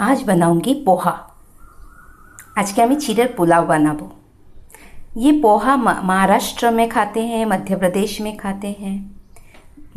আজ बनाऊंगी পোহা আজকে আমি চিড়ের পোলাও बनाबो ये पोहा महाराष्ट्र में खाते हैं मध्य प्रदेश में खाते हैं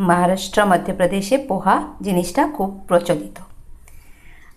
महाराष्ट्र मध्य प्रदेशে পোহা জিনিসটা খুব প্রচলিত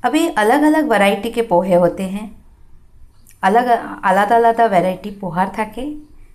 अभी अलग अलग वैरायटी के पोहे होते हैं अलग আলাদা আলাদা ভ্যারাইটি পোহার থাকে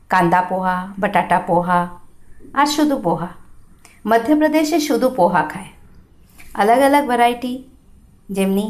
কান্দা পোহা বটাটা পোহা আর শুধু পোহা মধ্যপ্রদেশে শুধু পোহা খায় আলাগ আলাগ ভ্যারাইটি যেমনি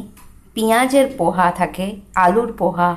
পেঁয়াজের পোহা থাকে আলুর পোহা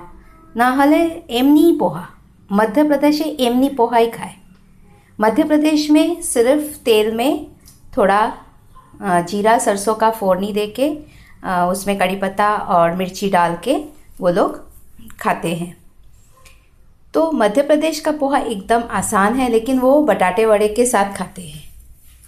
না হলে এমনিই পোহা मध्य प्रदेश एमनी पोहा ही खाए मध्य प्रदेश में सिर्फ तेल में थोड़ा जीरा सरसों का फोड़नी दे के उसमें कड़ी पत्ता और मिर्ची डाल के वो लोग खाते हैं तो मध्य प्रदेश का पोहा एकदम आसान है लेकिन वो बटाटे वड़े के साथ खाते हैं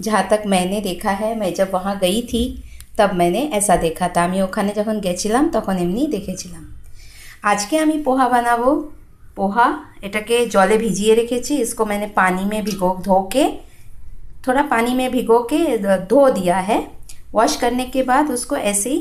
जहाँ तक मैंने देखा है मैं जब वहाँ गई थी तब मैंने ऐसा देखा था আমি ওখানে যখন গেছিলাম তখন এমনি দেখেছিলাম আজকে আমি পোহা বানাবো पोहा এটাকে জলে ভিজিয়ে রেখেছি इसको मैंने पानी में भिगो धो के थोड़ा पानी में भिगो के धो दिया है वॉश करने के बाद उसको ऐसे ही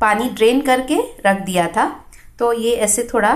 पानी ड्रेन करके रख दिया था तो ये ऐसे थोड़ा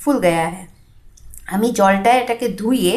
ফুল গয়া হ্যাঁ আমি জলটা এটাকে ধুয়ে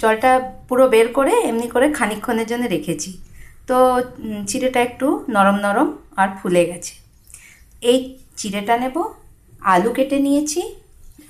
জলটা পুরো বের করে এমনি করে খানিকক্ষণের জন্য রেখেছি তো চিড়েটা একটু নরম নরম আর ফুলে গেছে এই চিড়েটা নেব आलू केटे নিয়েছি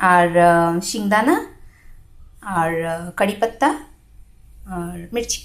আর শিংদানা और कड़ी पत्ता और मिर्ची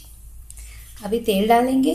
अभी तेल डालेंगे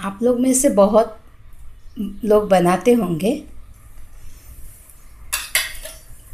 आप लोग में से बहुत लोग बनाते होंगे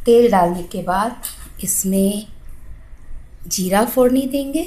तेल डालने के बाद इसमें जीरा फोड़नी देंगे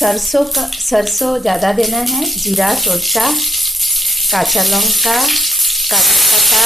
सरसों का सरसों ज़्यादा देना है जीरा सोरसा কাঁচা লঙ্কা কাঁচা পাতা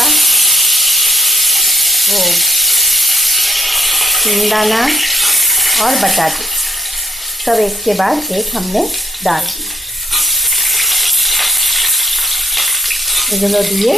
वो दाना और बटाटे सब एक के बाद एक हमने डाल दिया এগুলো দিয়ে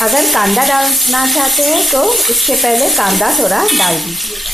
अगर कांदा डालना चाहते हैं तो इसके पहले कांदा थोड़ा डाल दीजिएगा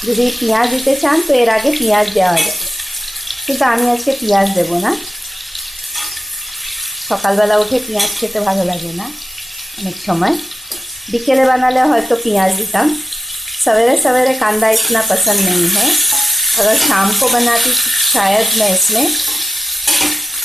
যদি পেঁয়াজ দিতে চান তো এর আগে পেঁয়াজ দেওয়া যাবে কিন্তু আমি আজকে পেঁয়াজ দেবো না সকালবেলা উঠে পেঁয়াজ খেতে ভালো লাগে না অনেক সময় বিকেলে বানালে হয়তো পেঁয়াজ দিতাম सवेरे सवेरे कांदा इतना पसंद नहीं है अगर शाम को बनाती शायद मैं इसमें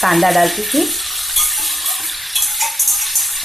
कांदा डालती थी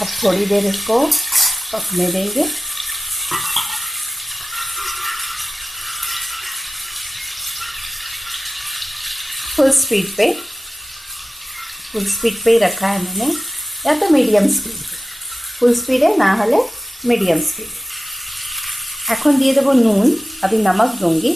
अब थोड़ी देर इसको पकने देंगे फुल स्पीड पे फुल स्पीड पे ही रखा है मैंने या तो मीडियम स्पीड पे फुल स्पीड है ना हले मीडियम स्पीड এখন দিয়ে देबो नून अभी नमक दूंगी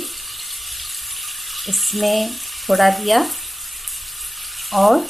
इसमें थोड़ा दिया और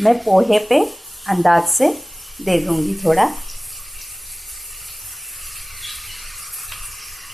मैं पोहे पे अंदाज से दे दूंगी थोड़ा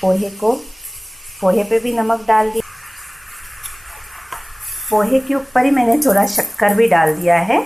पोहे को पोहे पे भी नमक डाल दिया পোহে के ऊपर ही मैंने थोड़ा शक्कर भी डाल दिया है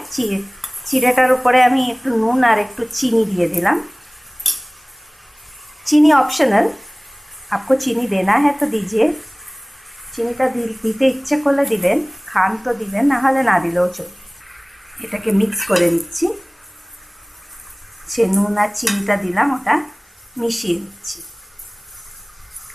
চিড়েটার উপরে আমি একটু নুন আর একটু চিনি দিয়ে দিলাম चीनी ऑप्शनल आपको चीनी देना है तो दीजिए চিনিটা দিতে ইচ্ছে করলে দিবেন খান তো দিবেন না হলে না দিলেও চলবে এটাকে মিক্স করে নিচ্ছি সে নুন আর চিনিটা দিলাম ওটা মিশিয়ে নিচ্ছি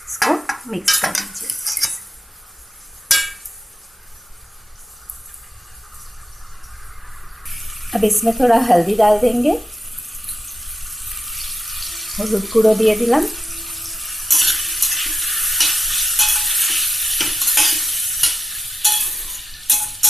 इसको मिक्स कर अब इसमें थोड़ा हल्दी डाल देंगे হলুদ গুঁড়ো দিয়ে দিলাম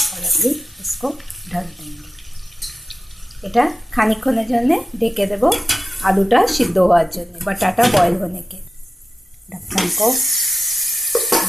और अभी इसको ढक देंगे এটা খানিক্ষণের জন্য ঢেকে দেব আলুটা সিদ্ধ হওয়ার জন্য बटाटा बॉयल होने के ढक्कन को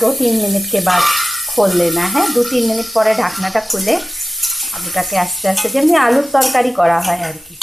दो तीन मिनट के बाद खोल लेना है दो तीन मिनट পরে ঢাকনাটা খুলে আলুটাকে আস্তে আস্তে যেমনি আলুর তরকারি করা হয় আর কি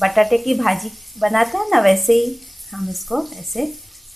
बटाटे की भाजी बनाते हैं ना वैसे ही हम इसको ऐसे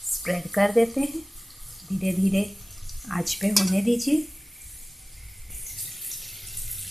स्प्रेड कर देते हैं धीरे धीरे आँच पे होने दीजिए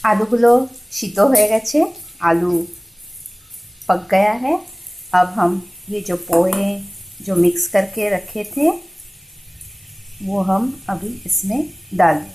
आलूगुलो সিদ্ধ হয়ে গেছে आलू पक गया है अब हम ये जो पोहे जो मिक्स करके रखे थे वो हम अभी इसमें डाल देंगे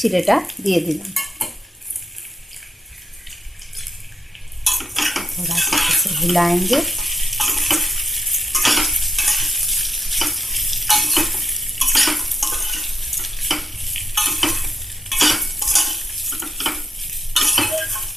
চিড়েটা দিয়ে দিলাম थोड़ा सा इसे हिलाएंगे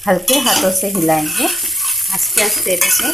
हल्के हाथों से हिलाएंगे आस्ते आस्ते इसे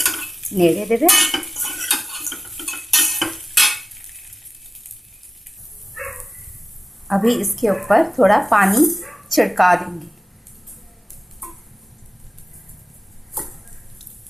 नेड़े देवे अभी इसके ऊपर थोड़ा पानी छिड़का देंगे।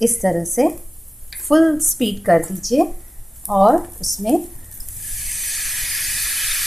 इस तरह से फुल स्पीड कर दीजिए और उसमें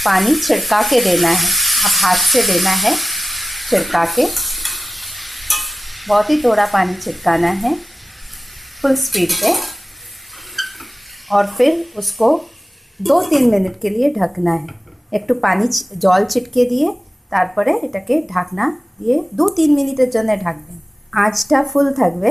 पानी छिड़का के देना है। आप हाथ से देना है, छिड़का के। बहुत ही थोड़ा पानी छिड़काना है फुल स्पीड पे। और फिर उसको दो तीन मिनट के लिए ढकना है। একটু পানি জল ছিটকে দিয়ে তারপরে এটাকে ঢাকনা দিয়ে দু তিন মিনিটের জন্য ঢাকবেন আঁচটা ফুল থাকবে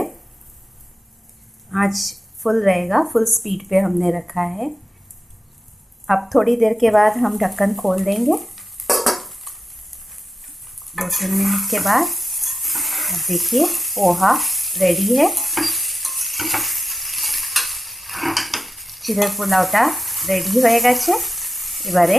आँच फुल रहेगा फुल स्पीड पे हमने रखा है अब थोड़ी देर के बाद हम ढक्कन खोल देंगे दो तीन मिनट के बाद देखिए पोहा रेडी है চিড়ের পোলাওটা রেডি হয়ে গেছে এবারে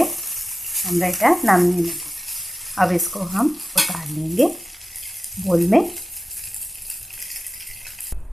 আমরা এটা নামিয়ে নেব अब इसको हम उतार लेंगे बोल में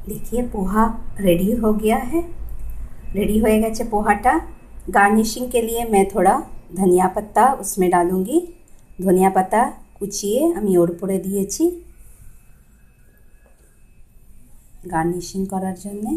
देखिए पोहा रेडी हो गया है रेडी हो गए पोहाटा गार्निशिंग के लिए मैं थोड़ा धनिया पत्ता उसमें डालूँगी धनिया पत्ता কুচিয়ে আমি ওর উপরে দিয়েছি গার্নিশিং করার জন্যে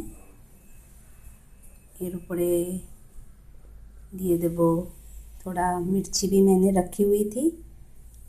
এর উপরে দিয়ে দেব थोड़ा मिर्ची भी मैंने रखी हुई थी,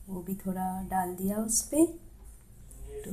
वो भी थोड़ा डाल दिया उस पर तो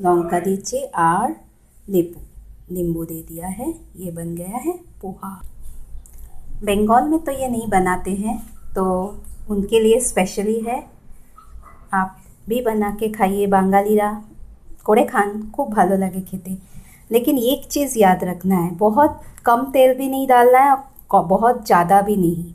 लौंका दीजिए और नींबू। नींबू दे दिया है, ये बन गया है, पोहा। बंगाल में तो ये नहीं बनाते हैं तो उनके लिए स्पेशली है आप भी बना के खाइए बांगालीरा कोड़े खान खूब भालो लगे खेते। लेकिन एक चीज़ याद रखना है, बहुत कम तेल भी नहीं डालना है और बहुत ज़्यादा भी नहीं।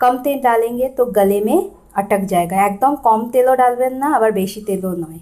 কম তেল डालेंगे তো গলে মে আটক যায়গা একদম কম তেলও ডালবেন না, আবার বেশি তেলও নয়।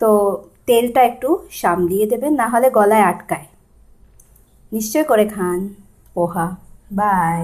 তো তেলটা একটু সামলিয়ে দেবেন, না হলে গলায় আটকায়। নিশ্চয় করে খান। পোহা। বাই।